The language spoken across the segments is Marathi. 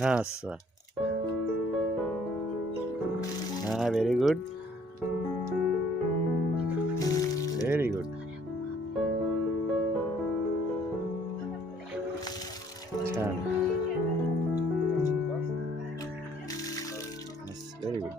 हा असं हा व्हेरी गुड व्हेरी गुड छान व्हेरी गुड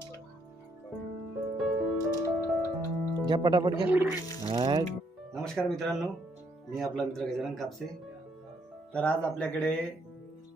घ्या पटापट घ्या. नमस्कार मित्रांनो. मी आपला मित्र गजानन कापसे. तर आज आपल्याकडे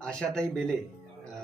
आशाताई बेले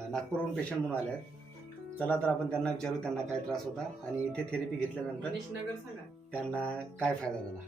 अं, नागपूरहून पेशंट म्हणून आले आहेत. चला तर आपण त्यांना विचारू त्यांना काय त्रास होता आणि इथे थेरपी घेतल्यानंतर मनीष नगर सांगा. त्यांना काय फायदा झाला.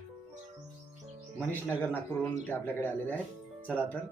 मनीष नगर नागपूरहून ते आपल्याकडे आलेले आहेत. चला तर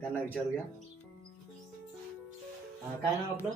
त्यांना विचारूया. अं, काय नाव आपलं?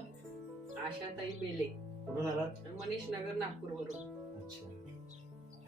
आशाताई बेले. कुठून आलात? मनीष नगर नागपूर वरून अच्छा.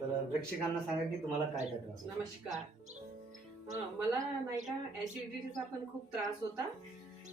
तर प्रेक्षकांना सांगा की तुम्हाला काय काय त्रास होता? नमस्कार. हा मला नाही का ऍसिडिटीचा पण खूप त्रास होता.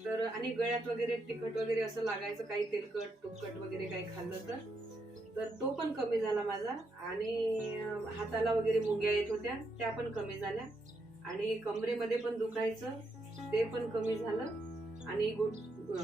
तर आणि गळ्यात वगैरे तिखट वगैरे असं लागायचं काही तेलकट तुपकट वगैरे काही खाल्लं तर. तर तो पण कमी झाला माझा. आणि हाताला वगैरे मुंग्या येत होत्या त्या पण कमी झाल्या. आणि कमरेमध्ये पण दुखायचं ते पण कमी झालं. आणि गुड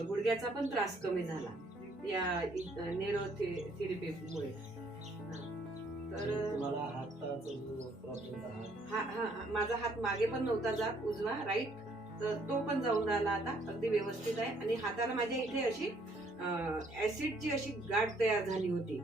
गुडघ्याचा पण त्रास कमी झाला या नेरो थेरपीमुळे तर तुम्हाला हाताचा जो प्रॉब्लेम हात हा हा हा, माझा हात मागे पण नव्हता जात उजवा राईट. तर तो पण जाऊन राहिला आता अगदी व्यवस्थित आहे. आणि हाताला माझ्या इथे अशी ऍसिडची अशी गाठ तयार झाली होती.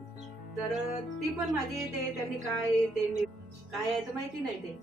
तर ती पण माझी ते त्यांनी काय ते मी- काय आहे तर माहिती नाही ते.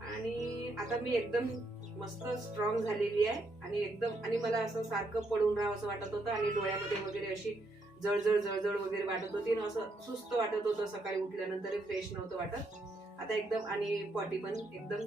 आणि आता मी एकदम मस्त स्ट्रॉंग झालेली आहे. आणि एकदम आणि मला असं सारखं पडून राहावं असं वाटत होतं. आणि डोळ्यामध्ये वगैरे अशी जळजळ जळजळ वगैरे वाटत होती. आणि असं सुस्त वाटत होतं सकाळी उठल्यानंतर फ्रेश नव्हतं वाटत. आता एकदम आणि पॉटी पण एकदम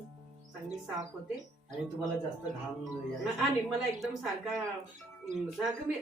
चांगली साफ होते. आणि तुम्हाला जास्त घाम आणि मला एकदम सारखा सारखं मी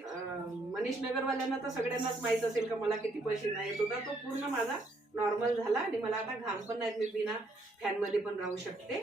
मनीष नगरवाल्यांना तर सगळ्यांनाच माहीत असेल का मला किती पसीना येत होता. तो पूर्ण माझा नॉर्मल झाला आणि मला आता घाम पण नाही मी बिना फॅनमध्ये पण राहू शकते.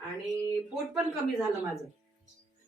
आणि पोट पण कमी झालं माझं.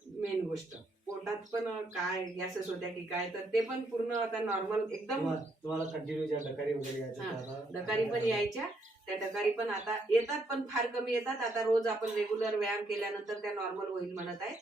मेन गोष्ट. पोटात पण काय गॅसेस होत्या की काय तर ते पण पूर्ण आता नॉर्मल एकदम तुम्हाला तुम्हाला कंटिन्यू ज्या डकारी वगैरे यायच्या हा, त्या आता- डकारी पण यायच्या. त्या डकारी पण आता येतात पण फार कमी येतात. आता रोज आपण रेग्युलर व्यायाम केल्यानंतर त्या नॉर्मल होईल म्हणत आहे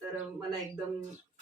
तर मला एकदम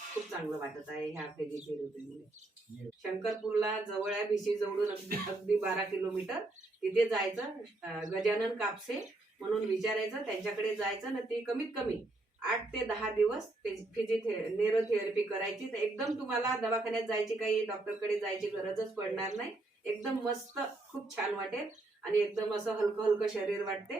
खूप चांगलं वाटत आहे ह्या फिजिओथेरपीमुळे शंकरपूरला जवळ आहे भिशी जवळून अगदी अगदी बारा किलोमीटर. तिथे जायचं अं, गजानन कापसे म्हणून विचारायचं त्यांच्याकडे जायचं ना ते कमीत कमी आठ ते दहा दिवस फिजिथे नेरोथेरपी करायची. तर एकदम तुम्हाला दवाखान्यात जायची काही डॉक्टरकडे जायची गरजच पडणार नाही. एकदम मस्त खूप छान वाटेल. आणि एकदम असं हलकं हलकं शरीर वाटते.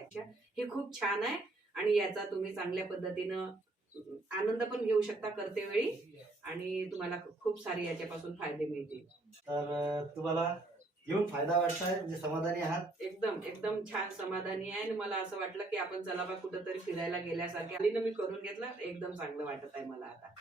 हे खूप छान आहे. आणि याचा तुम्ही चांगल्या पद्धतीनं आनंद पण घेऊ शकता करते वेळी आणि तुम्हाला खूप सारे याच्यापासून फायदे मिळतील. तर तुम्हाला घेऊन फायदा वाटताय म्हणजे समाधानी आहात? एकदम एकदम छान समाधानी आहे आणि मला असं वाटलं की आपण चला बा कुठंतरी फिरायला गेल्यासारखे. आणि मी करून घेतलं एकदम चांगलं वाटत आहे मला आता.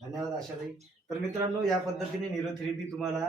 धन्यवाद आशाताई. तर मित्रांनो या पद्धतीने न्यूरोथेरपी तुम्हाला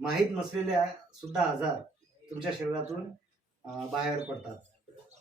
माहीत नसलेल्या सुद्धा आजार तुमच्या शरीरातून बाहेर पडतात.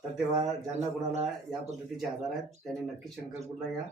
तर तेव्हा ज्यांना कुणाला या पद्धतीचे आजार आहेत त्यांनी नक्की शंकरपूरला या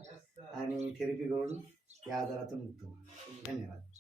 आणि थेरपी करून या आजारातून मुक्त. धन्यवाद.